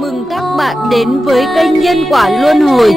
mừng các bạn đến với kênh Nhân Quả Luân Hồi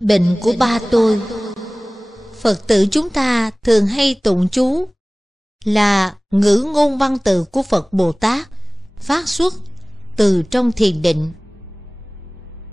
Bệnh của ba tôi Phật tử chúng ta thường hay tụng chú là ngữ ngôn văn tự của Phật Bồ Tát phát xuất từ trong thiền định.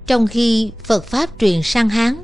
Trong khi Phật Pháp truyền sang Hán,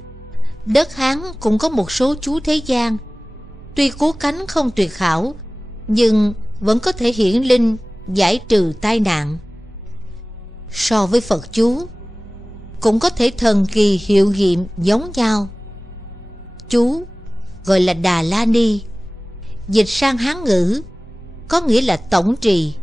đất Hán cũng có một số chú thế gian. Tuy cố cánh không tuyệt hảo, nhưng vẫn có thể hiển linh giải trừ tai nạn. So với Phật chú, cũng có thể thần kỳ hiệu nghiệm giống nhau. Chú gọi là Đà La Ni, dịch sang Hán ngữ, có nghĩa là tổng trì,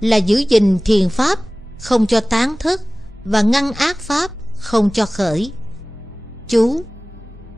là giữ gìn thiền pháp không cho tán thức và ngăn ác pháp không cho khởi. Chú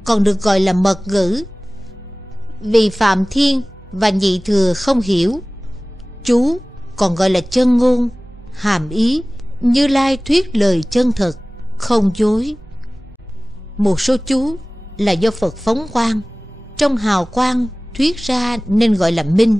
còn được gọi là mật ngữ vì Phạm Thiên và Nhị Thừa không hiểu. Chú còn gọi là chân ngôn, hàm ý như lai thuyết lời chân thật, không dối. Một số chú là do Phật phóng quang, trong hào quang thuyết ra nên gọi là minh.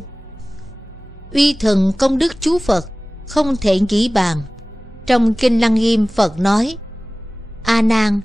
Uy thần công đức chú Phật không thể nghĩ bàn. Trong Kinh Lăng Nghiêm Phật nói A Nan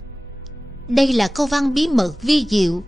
Đây là câu văn bí mật vi diệu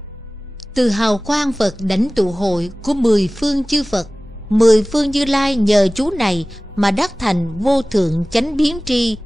Từ hào quang Phật đánh tụ hội của mười phương chư Phật Mười phương Như Lai nhờ chú này mà đắc thành vô thượng chánh biến tri.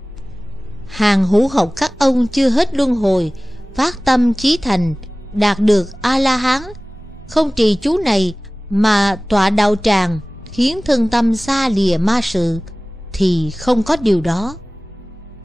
Hàng hữu học các ông chưa hết luân hồi, Phát tâm chí thành, Đạt được A-la-hán. Không trì chú này Mà tọa đạo tràng, Khiến thân tâm xa lìa ma sự, Thì không có điều đó.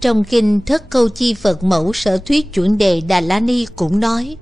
Trong kinh Thất Câu Chi Phật Mẫu Sở Thuyết Chuẩn Đề Đà La Ni cũng nói,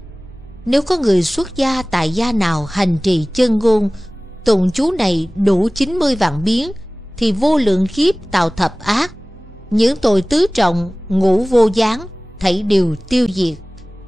Nếu có người xuất gia tại gia nào hành trì chân ngôn, Tụng chú này đủ 90 vạn biến thì vô lượng kiếp tạo thập ác. Những tội tứ trọng, ngũ vô gián Thảy đều tiêu diệt.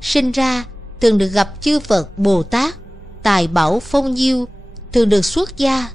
Sinh ra thường được gặp chư Phật Bồ Tát Tài bảo phong nhiêu Thường được xuất gia.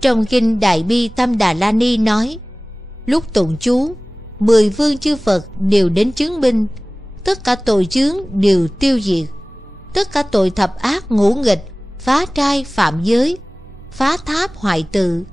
Trong kinh Đại Bi Tâm Đà La Ni nói Lúc tụng chú Mười vương chư Phật đều đến chứng minh Tất cả tội chướng đều tiêu diệt. Tất cả tội thập ác ngũ nghịch Phá trai phạm giới Phá tháp hoại tự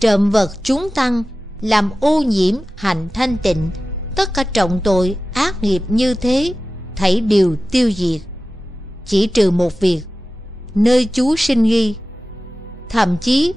Trộm vật chúng tăng, Làm ô nhiễm hành thanh tịnh. Tất cả trọng tội ác nghiệp như thế Thảy đều tiêu diệt. Chỉ trừ một việc, Nơi chú sinh nghi. Thậm chí,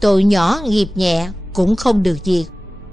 tội nhỏ nghiệp nhẹ Cũng không được diệt,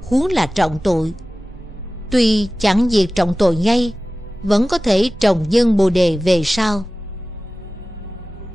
Huống là trọng tội. Tuy chẳng diệt trọng tội ngay, Vẫn có thể trồng dân bồ đề về sau.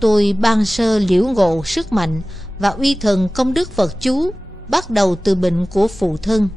Tôi ban sơ liễu ngộ sức mạnh Và uy thần công đức Phật chú, Bắt đầu từ bệnh của phụ thân.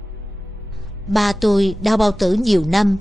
Ba tôi đau bao tử nhiều năm,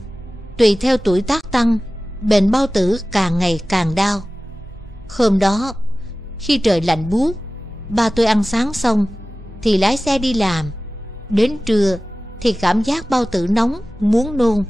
Tùy theo tuổi tác tăng, Bệnh bao tử càng ngày càng đau. Hôm đó, Khi trời lạnh buốt, Ba tôi ăn sáng xong Thì lái xe đi làm. Đến trưa thì cảm giác bao tử nóng, Muốn nôn.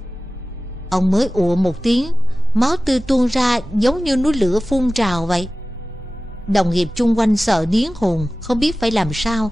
Ông mới ủa một tiếng, Máu tươi tuôn ra giống như núi lửa phun trào vậy. Đồng nghiệp chung quanh sợ điến hồn, Không biết phải làm sao.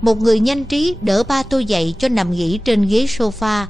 Một người nhanh trí đỡ ba tôi dậy Cho nằm nghỉ trên ghế sofa,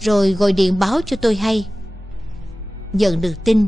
Rồi gọi điện báo cho tôi hay. Nhận được tin,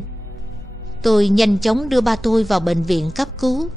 Tôi nhanh chóng đưa ba tôi vào bệnh viện cấp cứu.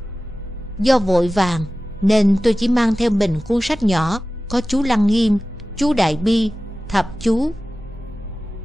Do vội vàng, Nên tôi chỉ mang theo mình cuốn sách nhỏ, Có chú Lăng Nghiêm, Chú Đại Bi, Thập chú.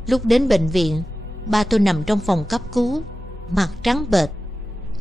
Lúc đến bệnh viện, Ba tôi nằm trong phòng cấp cứu, Mặt trắng bệch.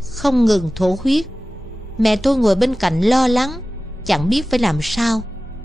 Không ngừng thổ huyết. Mẹ tôi ngồi bên cạnh lo lắng Chẳng biết phải làm sao.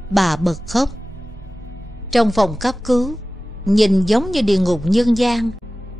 Bà bật khóc. Trong phòng cấp cứu Nhìn giống như địa ngục nhân gian.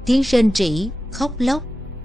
Tiếng rên rỉ, khóc lóc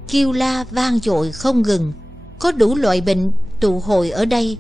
Kêu la vang dội không ngừng. Có đủ loại bệnh tụ hội ở đây.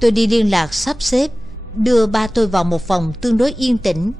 Tôi đi liên lạc sắp xếp Đưa ba tôi vào một phòng tương đối yên tĩnh.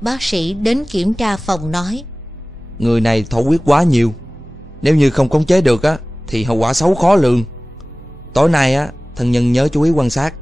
Bác sĩ đến kiểm tra phòng nói. Người này thổ huyết quá nhiều. Nếu như không khống chế được á Thì hậu quả xấu khó lường. Tối nay á Thân nhân nhớ chú ý quan sát.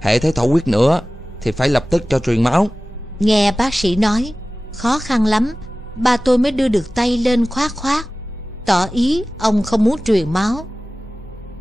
Hệ thấy thổ huyết nữa Thì phải lập tức cho truyền máu. Nghe bác sĩ nói Khó khăn lắm Ba tôi mới đưa được tay lên khoát khoát Tỏ ý ông không muốn truyền máu.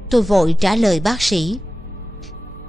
Tôi vội trả lời bác sĩ.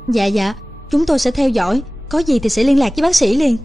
Dạ dạ Chúng tôi sẽ theo dõi Có gì thì sẽ liên lạc với bác sĩ liền.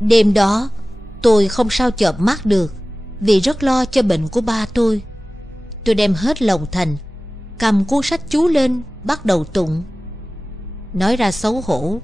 Đêm đó Tôi không sao chợp mắt được vì rất lo cho bệnh của ba tôi. Tôi đem hết lòng thành, Cầm cuốn sách chú lên, Bắt đầu tụng. Nói ra xấu hổ,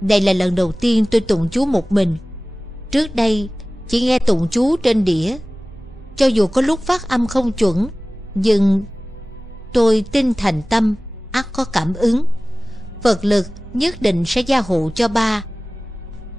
Đây là lần đầu tiên tôi tụng chú một mình. Trước đây chỉ nghe tụng chú trên đĩa. Cho dù có lúc phát âm không chuẩn, Nhưng tôi tin thành tâm, ắt có cảm ứng. Phật lực nhất định sẽ gia hộ cho ba.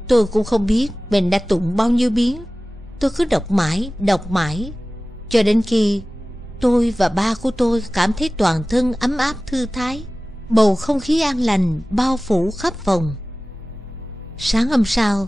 Tôi cũng không biết mình đã tụng bao nhiêu biến. Tôi cứ đọc mãi, đọc mãi. Cho đến khi tôi và ba của tôi cảm thấy toàn thân ấm áp thư thái Bầu không khí an lành bao phủ khắp phòng. Sáng hôm sau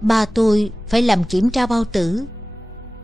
Ba tôi phải làm kiểm tra bao tử.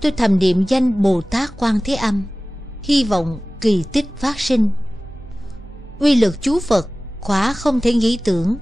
Tôi thầm niệm danh Bồ Tát Quan Thế Âm Hy vọng kỳ tích phát sinh. Uy lực chú Phật khỏa không thể nghĩ tưởng.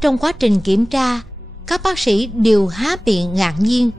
Trong quá trình kiểm tra Các bác sĩ đều há miệng ngạc nhiên.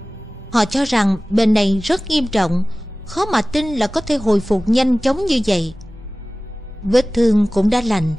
Họ cho rằng bệnh này rất nghiêm trọng, Khó mà tin là có thể hồi phục nhanh chóng như vậy. Vết thương cũng đã lành,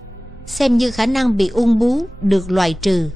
Xem như khả năng bị ung bú được loại trừ.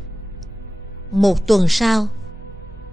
Một tuần sau,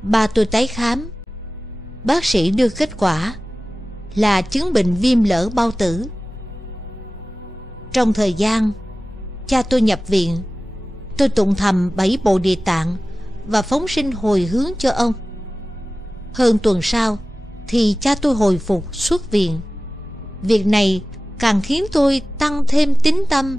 Ba tôi tái khám. Bác sĩ đưa kết quả Là chứng bệnh viêm lỡ bao tử. Trong thời gian, Cha tôi nhập viện, Tôi tụng thầm bảy bộ địa tạng Và phóng sinh hồi hướng cho ông. Hơn tuần sau, Thì cha tôi hồi phục xuất viện. Việc này càng khiến tôi tăng thêm tín tâm,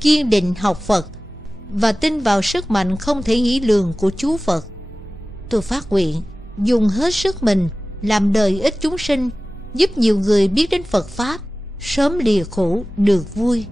Kiên định học Phật Và tin vào sức mạnh không thể nghĩ lường của chú Phật. Tôi phát nguyện Dùng hết sức mình Làm đời ích chúng sinh, Giúp nhiều người biết đến Phật Pháp, Sớm lìa khổ được vui.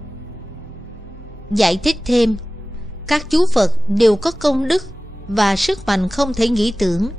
Giải thích thêm, Các chú Phật đều có công đức Và sức mạnh không thể nghĩ tưởng.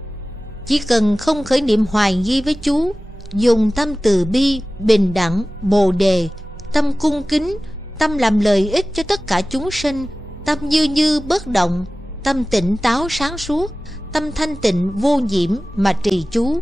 Chỉ cần không khởi niệm hoài nghi với chú Dùng tâm từ bi, bình đẳng, bồ đề Tâm cung kính Tâm làm lợi ích cho tất cả chúng sinh Tâm như như bất động Tâm tỉnh táo sáng suốt Tâm thanh tịnh vô nhiễm mà trì chú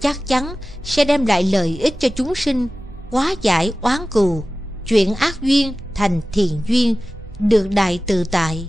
Chắc chắn sẽ đem lại lợi ích cho chúng sinh quá giải oán cừu Chuyện ác duyên thành thiền duyên Được đại tự tại.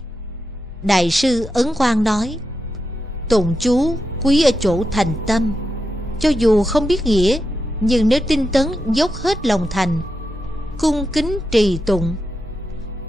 Đại sư Ấn Quang nói Tụng chú quý ở chỗ thành tâm. Cho dù không biết nghĩa, Nhưng nếu tinh tấn dốc hết lòng thành, Cung kính trì tụng,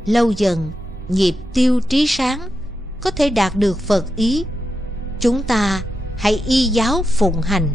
Lâu dần Nghiệp tiêu trí sáng, Có thể đạt được Phật ý, Chúng ta hãy y giáo phụng hành.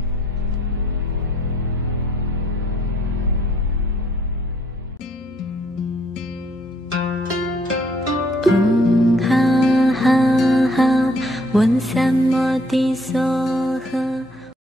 ti so